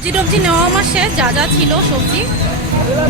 সবজি টবজি নেওয়া আমার শেষ, যা যা ছিল সবজি।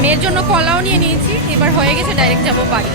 মেয়ের জন্য কলাও নিয়ে নিয়েছি, এবার হয়ে গেছে ডাইরেক্ট যাব বাড়ি।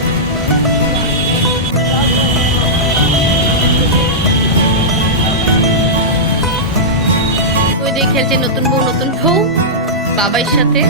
খেলছে নতুন বউ নতুন বউ বাবার সাথে।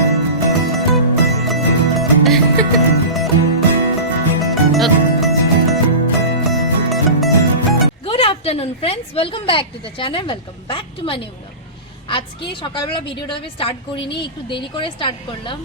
Good afternoon friends welcome back to the channel welcome back to my new আজকে সকালবেলা ভিডিওটা আমি স্টার্ট করিনি একটু দেরি করে স্টার্ট করলাম।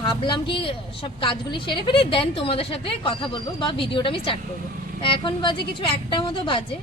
ভাবলাম কি সব কাজগুলি সেরে ফেলে দেন তোমাদের সাথে কথা বলব বা ভিডিওটা আমি স্টার্ট করব। তা এখন বাজে কিছু একটা মতো বাজে।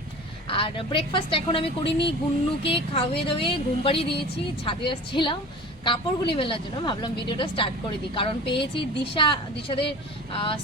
আর ব্রেকফাস্ট এখন আমি করিনি গুন্নুকে খাওয়ে দাওয়ে ঘুম পাড়িয়ে দিয়েছি ছাদে আসছিলাম কাপড়গুলি মেলার জন্য ভাবলাম ভিডিওটা স্টার্ট করে দিই। কারণ পেয়েছি দিশা দিশাদের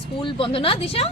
স্কুল বন্ধ না দিশা?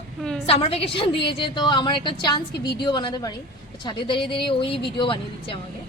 সামার ভ্যাকেশন দিয়েছে তো আমার একটা চান্স কি ভিডিও বানাতে পারি। তো ছাদে দাঁড়িয়ে দাঁড়িয়ে ওই ভিডিও বানিয়ে দিচ্ছে আমাকে।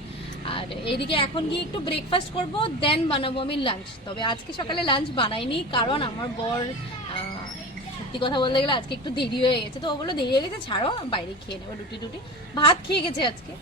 আর এইদিকে এখন গিয়ে একটু ব্রেকফাস্ট করব দেন বানাবো আমি লাঞ্চ তবে আজকে সকালে লাঞ্চ বানাইনি, কারণ আমার বর সত্যি কথা বলতে গেলে আজকে একটু দেরি হয়ে গেছে। তো ও বলল, দেরি হয়ে গেছে, ছাড়ো, বাইরে খেয়ে নেব রুটি টুটি। ভাত খেয়ে গেছে আজকে।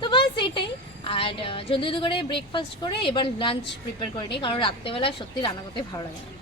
তো বাস এটাই। আর জলদি জলদি করে ব্রেকফাস্ট করে এবার লাঞ্চ প্রিপেয়ার করে নিই, কারণ রাত্রেবেলা সত্যি রান্না করতে ভালো লাগে না।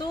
তো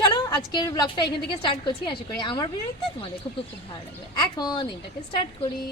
চলো আজকের ব্লগটা এখান থেকে স্টার্ট করছি। আশা করি আমার ভিডিওতে তোমাদের খুব খুব খুব ভালো লাগবে। এখন দিনটাকে স্টার্ট করি।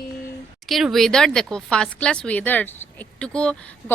আজকের ওয়েদার দেখো ফার্স্ট ক্লাস ওয়েদার একটুকু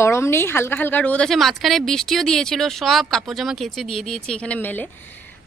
গরম নেই, হালকা হালকা রোদ আছে। মাঝখানে বৃষ্টিও দিয়েছিল, সব কাপড় জামা কেচে দিয়ে দিয়েছি এখানে মেলে,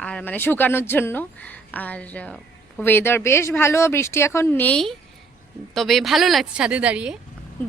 আর মানে শুকানোর জন্য। আর ওয়েদার বেশ ভালো, বৃষ্টি এখন নেই, তবে ভালো লাগছে ছাদে দাঁড়িয়ে।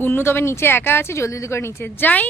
গুন্নু তবে নিচে একা আছে, জলদি করে নিচে যাই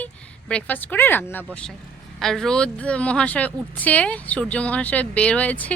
ব্রেকফাস্ট করে রান্না বসাই। আর রোদ মহাশয় উঠছে, সূর্য মহাশয় বের হয়েছে।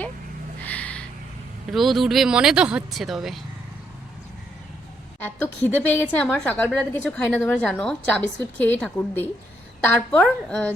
রোদ উঠবে মনে তো হচ্ছে তবে। এত খিদে পেয়ে গেছে আমার, সকালবেলাতে কিছু খাই না, তোমরা জানো, চা বিস্কুট খেয়ে ঠাকুর দিই। তারপর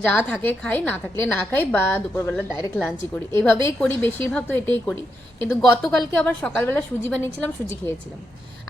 যা থাকে খাই, না থাকলে না খাই, বা দুপুরবেলা ডাইরেক্ট লাঞ্চই করি। এভাবেই করি, বেশিরভাগ তো এটাই করি। কিন্তু গতকালকে আবার সকালবেলা সুজি বানিয়েছিলাম, সুজি খেয়েছিলাম।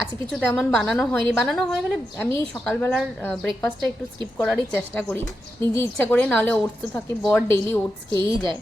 আজকে কিছু তেমন বানানো হয়নি। বানানো হয় মানে আমি সকালবেলার ব্রেকফাস্টটা একটু স্কিপ করারই চেষ্টা করি। নিজে ইচ্ছা করে, নাহলে ওটস তো থাকে, বর ডেইলি ওটস খেয়েই যায়।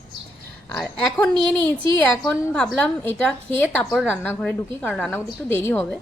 আর এখন নিয়ে নিয়েছি, এখন ভাবলাম এটা খেয়ে তারপর রান্নাঘরে ঢুকি, কারণ রান্না করতে একটু দেরি হবে।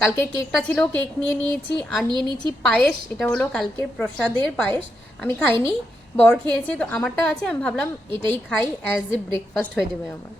কালকে কেকটা ছিল, কেক নিয়ে নিয়েছি, আর নিয়ে নিয়েছি পায়েস, এটা হলো কালকের প্রসাদের পায়েস। আমি খাইনি, বর খেয়েছে, তো আমারটা আছে, আমি ভাবলাম এটাই খাই অ্যাজ এ ব্রেকফাস্ট হয়ে যাবে আমার।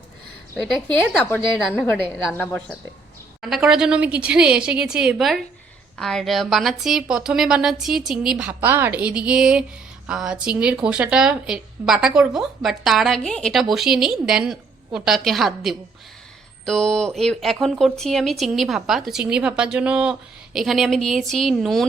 তো এটা খেয়ে তারপর যাই রান্নাঘরে, রান্না বসাতে। রান্না করার জন্য আমি কিচেনে এসে গেছি এবার। আর বানাচ্ছি, প্রথমে বানাচ্ছি চিংড়ি ভাপা। আর এদিকে চিংড়ির খোসাটা বাটা করব বাট তার আগে এটা বসিয়ে নিই দেন ওটাকে হাত দেবো। তো এখন করছি আমি চিংড়ি ভাপা। তো চিংড়ি ভাপার জন্য এখানে আমি দিয়েছি নুন,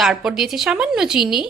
তারপর দিয়েছি সামান্য চিনি,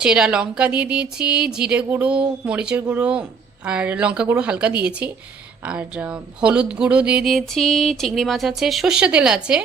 চেরা লঙ্কা দিয়ে দিয়েছি, জিরে গুঁড়ো, মরিচের গুঁড়ো, আর লঙ্কা গুঁড়ো হালকা দিয়েছি। আর হলুদ গুঁড়ো দিয়ে দিয়েছি, চিংড়ি মাছ আছে, সর্ষে তেল আছে।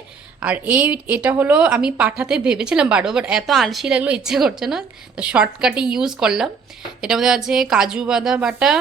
আর এই, এটা হলো আমি পাঠাতে ভেবেছিলাম বারো বাট এত আলসি লাগল, ইচ্ছে করছে না। তো শর্টকাটে ইউজ করলাম। এটার মধ্যে আছে কাজু বাদাম বাটা,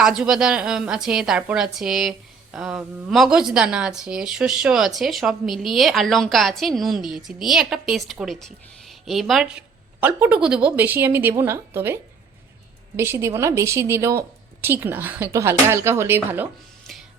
কাজু বাদাম আছে, তারপর আছে মগজদানা আছে শস্য আছে, সব মিলিয়ে, আর লঙ্কা আছে, নুন দিয়েছি, দিয়ে একটা পেস্ট করেছি। এবার অল্পটুকু দেবো, বেশি আমি দেবো না, তবে বেশি দেবো না, বেশি দিলেও ঠিক না, একটু হালকা হালকা হলেই ভালো।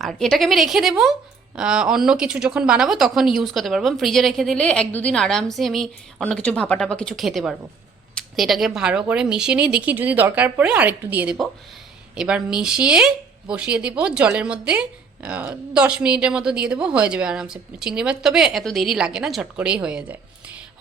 আর এটাকে আমি রেখে দেবো অন্য কিছু যখন বানাবো তখন ইউজ করতে পারব। ফ্রিজে রেখে দিলে এক দুদিন আরামসে আমি অন্য কিছু ভাপা টাপা কিছু খেতে পারব। তো এটাকে ভালো করে মিশিয়ে নিয়ে দেখি যদি দরকার পড়ে আরেকটু দিয়ে দেবো। এবার মিশিয়ে বসিয়ে দিব, জলের মধ্যে দশ মিনিটের মতো দিয়ে দেবো, হয়ে যাবে আরামসে। চিংড়ি মাছ তবে এত দেরি লাগে না, ঝট করেই হয়ে যায়।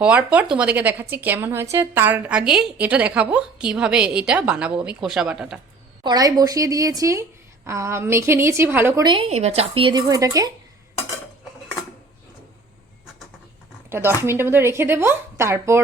হওয়ার পর তোমাদেরকে দেখাচ্ছি কেমন হয়েছে, তার আগে এটা দেখাবো, কীভাবে এটা বানাবো আমি খোসা বাটাটা। কড়াই বসিয়ে দিয়েছি মেখে নিয়েছি ভালো করে, এবার চাপিয়ে দেবো এটাকে। এটা দশ মিনিটের মতো রেখে দেবো, তারপর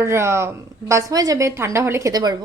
বাস হয়ে যাবে, ঠান্ডা হলে খেতে পারব।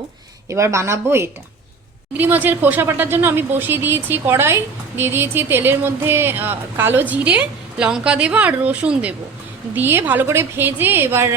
এবার বানাবো এটা। চিংড়ি মাছের খোসা পাটার জন্য আমি বসিয়ে দিয়েছি কড়াই, দিয়ে দিয়েছি তেলের মধ্যে কালো জিরে, লঙ্কা দেবো আর রসুন দেবো। দিয়ে ভালো করে ভেজে এবার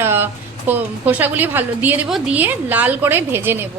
খোসাগুলি ভালো, দিয়ে দেবো, দিয়ে লাল করে ভেজে নেব।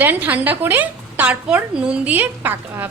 দেন ঠান্ডা করে তারপর নুন দিয়ে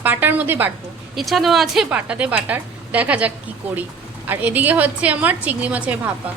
পাটার মধ্যে বাটবো। ইচ্ছা দেওয়া আছে পাটাতে বাটার, দেখা যাক কি করি। আর এদিকে হচ্ছে আমার চিংড়ি মাছের ভাপা।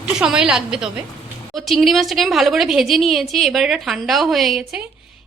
একটু সময় লাগবে তবে। ও চিংড়ি মাছটাকে আমি ভালো করে ভেজে নিয়েছি, এবার এটা ঠান্ডাও হয়ে গেছে।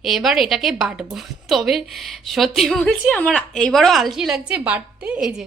এবার এটাকে বাটবো। তবে সত্যি বলছি, আমার এইবারও আলসি লাগছে বাটতে। এই যে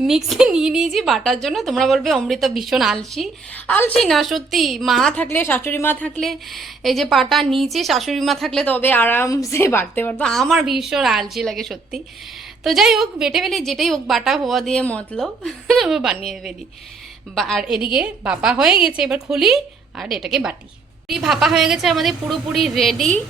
মিক্সি নিয়ে নিয়েছি বাটার জন্য। তোমরা বলবে, অমৃতা ভীষণ আলসি। আলসি না, সত্যি। মা থাকলে, শাশুড়ি মা থাকলে, এই যে পাটা নিচে শাশুড়ি মা থাকলে তবে আরামসে বাটতে পারতো আমার ভীষণ আলসি লাগে সত্যি। তো যাই হোক, বেটে ফেলি, যেটাই হোক, বাটা হওয়া দিয়ে মতলব বানিয়ে ফেলি। আর এদিকে বাপা হয়ে গেছে, এবার খুলি, আর এটাকে বাটি। ভাপা হয়ে গেছে আমাদের পুরোপুরি রেডি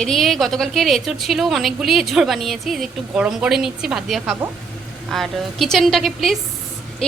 এদিকে গতকালকে এঁচড় ছিল, অনেকগুলি এঁচড় বানিয়েছি। একটু গরম করে নিচ্ছি, ভাত দিয়ে খাব। আর কিচেনটাকে প্লিজ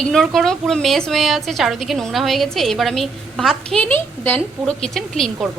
ইগনোর করো, পুরো মেস হয়ে আছে, চারিদিকে নোংরা হয়ে গেছে। এবার আমি ভাত খেয়ে নিই দেন পুরো কিচেন ক্লিন করব।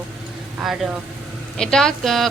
আর এটা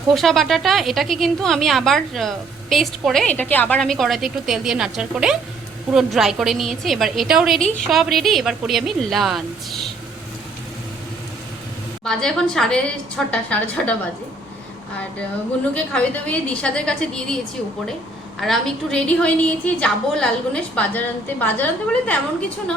খোসা বাটাটা, এটাকে কিন্তু আমি আবার পেস্ট করে, এটাকে আবার আমি কড়াইতে একটু তেল দিয়ে নাচার করে পুরো ড্রাই করে নিয়েছি। এবার এটাও রেডি সব রেডি এবার করি আমি লাঞ্চ বাজে এখন সাড়ে ছটা সাড়ে ছটা বাজে। আর আহ, গুন্নুকে খাওয়িয়ে দাওয়িয়ে দিশাদের কাছে দিয়ে দিয়েছি উপরে। আর আমি একটু রেডি হয়ে নিয়েছি যাব লালগণেশ বাজার আনতে। বাজার আনতে বলে তেমন কিছু না।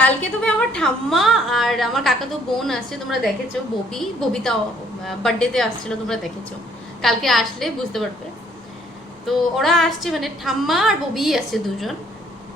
কালকে তবে আমার ঠাম্মা আর আমার কাকা তো বোন আসছে তোমরা দেখেছ ববি ববিতা বার্থডেতে আসছিল তোমরা দেখেছ। কালকে আসলে বুঝতে পারবে। তো ওরা আসছে মানে ঠাম্মা আর ববি আসছে দুজন।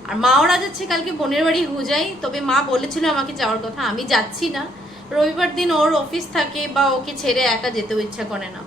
আর মা ওরা যাচ্ছে কালকে বোনের বাড়ি হুজাই তবে মা বলেছিল আমাকে যাওয়ার কথা। আমি যাচ্ছি না। রবিবার দিন ওর অফিস থাকে বা ওকে ছেড়ে একা যেতেও ইচ্ছা করে না।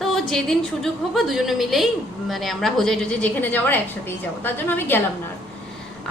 তো যেদিন সুযোগ হব দুজনে মিলেই মানে আমরা হোজাই টোজে যেখানে যাওয়ার একসাথেই যাব। তার জন্য আমি গেলাম না আর।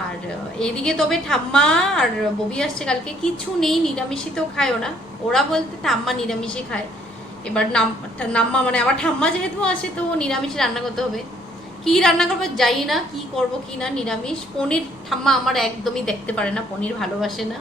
আর এইদিকে তবে ঠাম্মা আর ববি আসছে কালকে। কিছু নেই, নিরামিষই তো খায় ওরা ওরা বলতে ঠাম্মা নিরামিষই খায়। এবার নাম নাম্মা মানে আমার ঠাম্মা যেহেতু আসে, তো নিরামিষ রান্না করতে হবে। কি রান্না করব জানি না, কি করব কি না, নিরামিষ। পনির, ঠাম্মা আমার একদমই দেখতে পারে না, পনির ভালোবাসে না।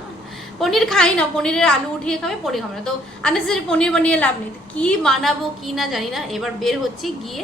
পনির খাই না, পনিরের আলু উঠিয়ে খাবে, পনির খাবে না। তো আননেসেসারি পনির বানিয়ে লাভ নেই। কি বানাবো, কি না জানি না। এবার বের হচ্ছি, গিয়ে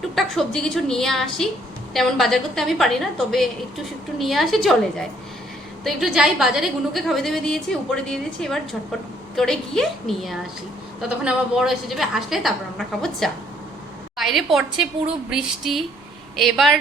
টুকটাক সবজি কিছু নিয়ে আসি। তেমন বাজার করতে আমি পারি না, তবে একটু একটু নিয়ে আসি, চলে যায়। তো একটু যাই, বাজারে গুনুকে খাবে দেবে দিয়েছি, উপরে দিয়ে দিয়েছি, এবার ঝটপট করে গিয়ে নিয়ে আসি। ততক্ষণ আমার বড় এসে যাবে, আসলে তারপর আমরা খাব চা। বাইরে পড়ছে পুরো বৃষ্টি, এবার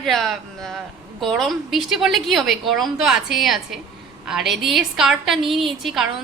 গরম। বৃষ্টি পড়লে কি হবে? গরম তো আছেই আছে। আর এদিকে স্কার্ফটা নিয়ে নিয়েছি, কারণ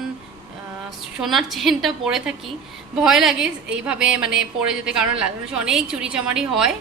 সোনার চেনটা পরে থাকি। ভয় লাগে এইভাবে মানে পরে যেতে, কারণ লাগে অনেক চুরি চামারি হয়।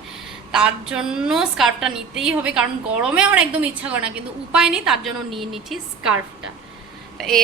তার জন্য স্কার্ফটা নিতেই হবে, কারণ গরমে আমার একদম ইচ্ছা করে না, কিন্তু উপায় নেই, তার জন্য নিয়ে নিচ্ছি স্কার্ফটা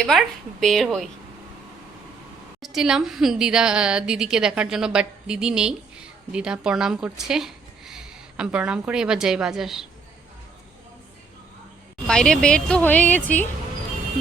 এবার বের হই। এসেছিলাম দিদা, দিদিকে দেখার জন্য বাট দিদি নেই। দিদা প্রণাম করছে। আমি প্রণাম করে এবার যাই বাজার। বাইরে বের তো হয়ে গেছি।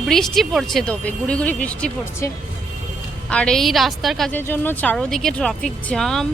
বৃষ্টি পড়ছে তবে গুড়ি গুড়ি বৃষ্টি পড়ছে। আর এই রাস্তার কাজের জন্য চারোদিকে ট্রাফিক জ্যাম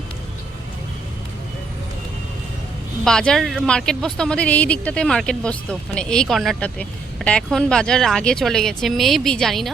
বাজার মার্কেট বসতো আমাদের এই দিকটাতে মার্কেট বসতো মানে এই কর্নারটাতে বাট এখন বাজার আগে চলে গেছে মেবি জানি না,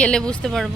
গেলে বুঝতে পারব।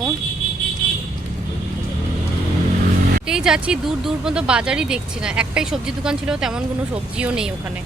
এই যাচ্ছি, দূর দূর পর্যন্ত বাজারই দেখছি না। একটাই সবজি দোকান ছিল, তেমন কোনো সবজিও নেই ওখানে।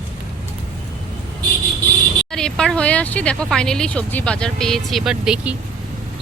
আর এপার হয়ে আসছি, দেখো ফাইনালি সবজি বাজার পেয়েছি, এবার দেখি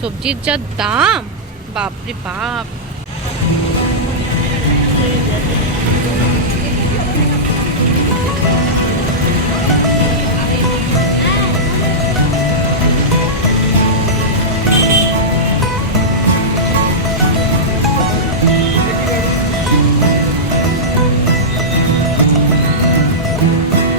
সবজির যা দাম, বাপরে বাপ।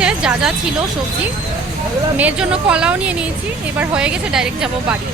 শেষ যা যা ছিল সবজি। মেয়ের জন্য কলাও নিয়ে নিয়েছি। এবার হয়ে গেছে ডাইরেক্ট যাব বাড়ি।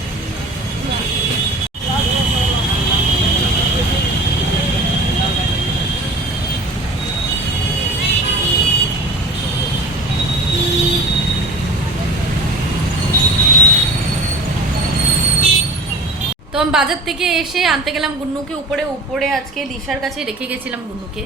তো বাজার থেকে এসে আনতে গেলাম গুন্নুকে। উপরে উপরে আজকে দিশার কাছে রেখে গেছিলাম গুন্নুকে।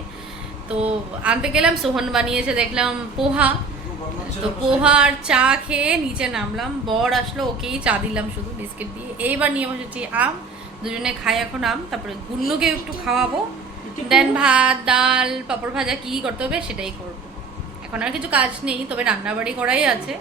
তো আনতে গেলাম সোহন বানিয়েছে দেখলাম পোহা। তো পোহা আর চা খেয়ে নিচে নামলাম বর আসলো ওকেই চা দিলাম শুধু বিস্কিট দিয়ে। এইবার নিয়ে বসেছি আম দুজনে খাই এখন আম তারপরে গুন্নুকে একটু খাওয়াবো। দেন ভাত ডাল পাপড় ভাজা কি করতে হবে সেটাই করব। এখন আর কিছু কাজ নেই তবে রান্না বাড়ি করাই আছে।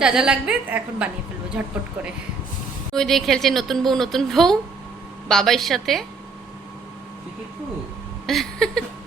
যা যা লাগবে এখন বানিয়ে ফেলব ঝটপট করে। ওই দিয়ে খেলছে নতুন বউ নতুন বউ বাবার সাথে।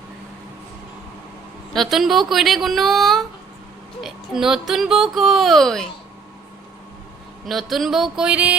নতুন বউ কই রে গুনু? নতুন বউ কই? নতুন বউ কই রে?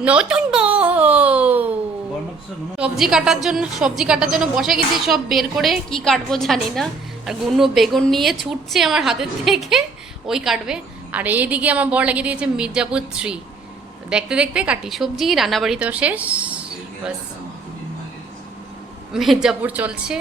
নতুন বউ! সবজি কাটার জন্য, সবজি কাটার জন্য বসে গেছি, সব বের করে কি কাটবো জানি না। আর গুনো বেগুন নিয়ে ছুটছে আমার হাতের থেকে, ওই কাটবে। আর এইদিকে আমার বর লাগিয়ে দিয়েছে মির্জাপুর থ্রি দেখতে দেখতে কাটি, সবজি, রান্নাবাড়ি তো শেষ। বাস। মির্জাপুর চলছে।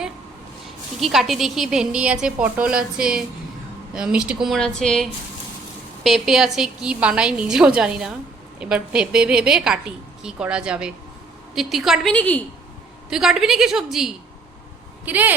কি কি কাটি দেখি? ভেন্ডি আছে, পটল আছে মিষ্টি কুমড় আছে, পেঁপে আছে, কি বানাই নিজেও জানি না। এবার ভেবে ভেবে কাটি, কি করা যাবে। তুই তুই কাটবি নাকি? তুই কাটবি নাকি সবজি? কি রে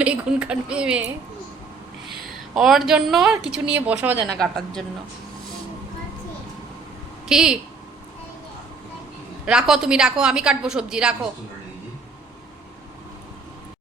বেগুন কাটবে মেয়ে। ওর জন্য কিছু নিয়ে বসাও যায় না কাটার জন্য। কি? রাখো, তুমি রাখো, আমি কাটবো সবজি, রাখো।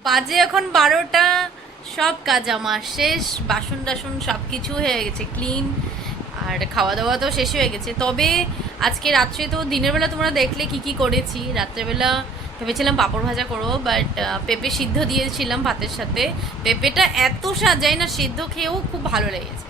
বাজে এখন বারোটা, সব কাজ আমার শেষ, বাসন টাসন সব কিছু হয়ে গেছে ক্লিন আর খাওয়া দাওয়া তো শেষ হয়ে গেছে। তবে আজকে রাত্রে তো দিনের বেলা তোমরা দেখলে কি কি করেছি। রাত্রেবেলা ভেবেছিলাম পাঁপড় ভাজা করব বাট পেঁপে সিদ্ধ দিয়েছিলাম ভাতের সাথে। পেঁপেটা এত সাজাই না, সিদ্ধ খেয়েও খুব ভালো লেগেছে।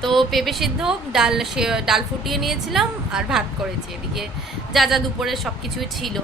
তো পেঁপে সিদ্ধ, ডাল সে- ডাল ফুটিয়ে নিয়েছিলাম, আর ভাত করেছি এদিকে। যা যা দুপুরে সব কিছুই ছিল।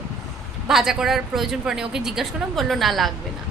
ভাজা করার প্রয়োজন পড়েনি ওকে জিজ্ঞাসা করলাম, বলল, না, লাগবে না।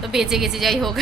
তো বেঁচে গেছে, যাই হোক।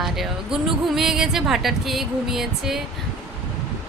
আর গুন্নু ঘুমিয়ে গেছে, ভাটার খেয়ে ঘুমিয়েছে।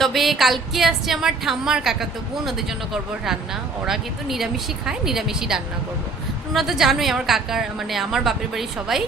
তবে কালকে আসছে আমার ঠাম্মার কাকাতো বোন, ওদের জন্য করব রান্না। ওরা কিন্তু নিরামিষই খায়, নিরামিষই রান্না করব। তোমরা তো জানোই, আমার কাকার মানে আমার বাপের বাড়ির সবাই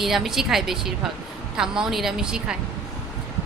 নিরামিষই খায় বেশিরভাগ। ঠাম্মাও নিরামিষই খায়।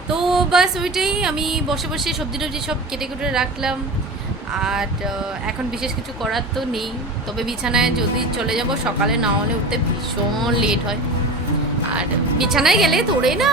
তো বাস ওইটাই, আমি বসে বসে সবজি টবজি সব কেটে কেটে রাখলাম। আর এখন বিশেষ কিছু করার তো নেই। তবে বিছানায় যদি চলে যাব, সকালে না হলে উঠতে ভীষণ লেট হয়। আর বিছানায় গেলে তোরে না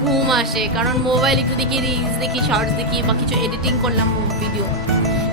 ঘুম আসে, কারণ মোবাইল একটু দেখি রিলস দেখি শর্টস দেখি বা কিছু এডিটিং করলাম ভিডিও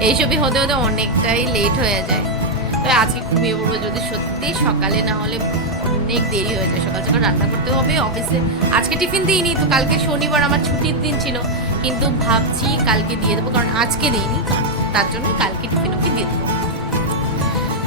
এইসবই হতে হতে অনেকটাই লেট হয়ে যায়। তবে আজকে ঘুমিয়ে পড়ব যদি সত্যি সকালে না হলে অনেক দেরি হয়ে যায়। সকাল সকাল রান্না করতে হবে অফিসে আজকে টিফিন দিইনি, তো কালকে শনিবার আমার ছুটির দিন ছিল। কিন্তু ভাবছি কালকে দিয়ে দেবো, কারণ আজকে দিইনি। তার জন্য কালকে টিফিন ওকে দিয়ে দেবো।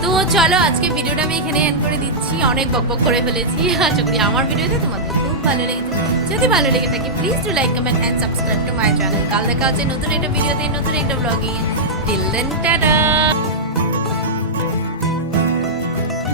তো চলো, আজকে ভিডিওটা আমি এখানে এন্ড করে দিচ্ছি। অনেক বক বক করে ফেলেছি। আশা করি আমার ভিডিওতে তোমাদের খুব ভালো লেগেছে। যদি ভালো লেগে থাকে please to like comment and subscribe to my channel কাল দেখা হচ্ছে নতুন একটা ভিডিওতে, নতুন একটা ব্লগিং টিল দেন টাটা